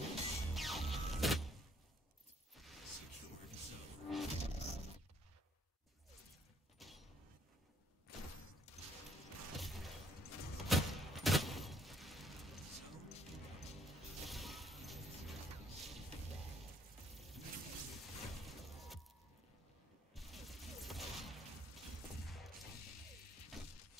you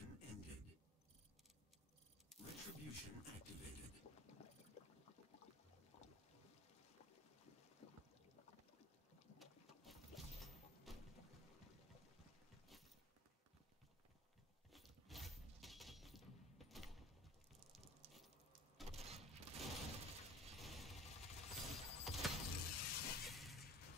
Evasion ended. Retribution activated.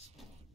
is on.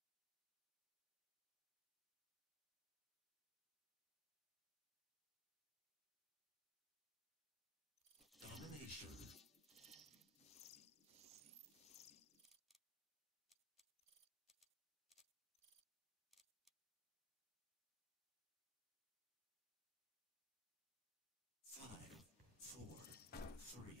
three.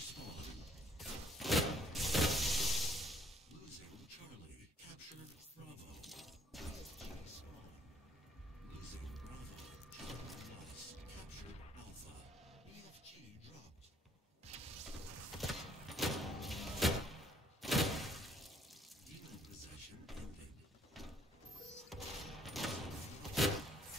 Spawn.